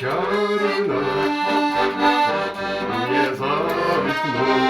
чарна, не за вікном,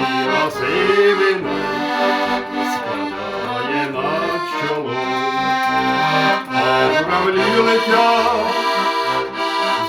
і осивина спадає на чоло, а летять,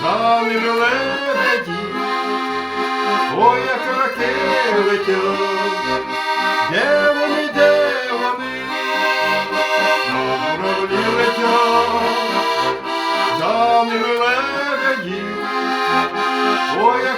за ним лебеді, ой, як раки летять, де вони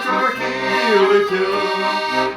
як летять,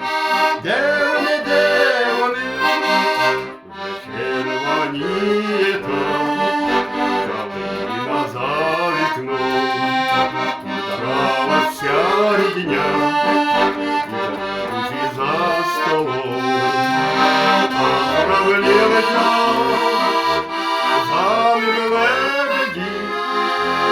де вони, де вони, червоніє там, калина за вікном, трава вся рідня, друзі за столом, а ними лебеді,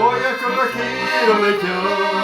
ой, як птахи летять,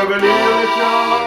як летять,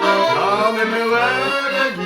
а журавлі летять,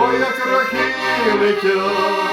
ой, як роки летять,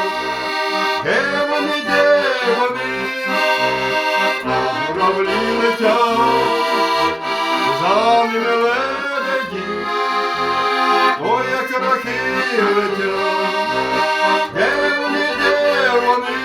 журавлі летять, за ними лебеді, ой, як роки летять, де вони, де вони,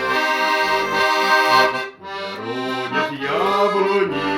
родять яблуні,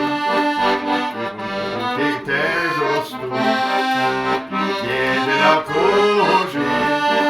і в теж ростуть, є для кого жити,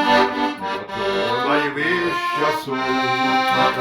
найвища суть, а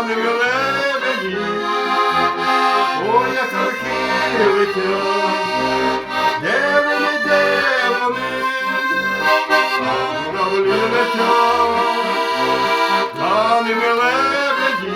ними лебеді, як роки летять, де вони, де вони, а журавлі летять, ними лебеді,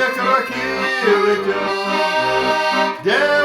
як роки летять, де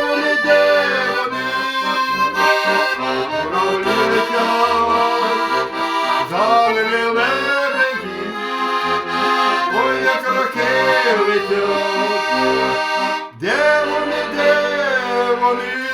летять, де вони, де.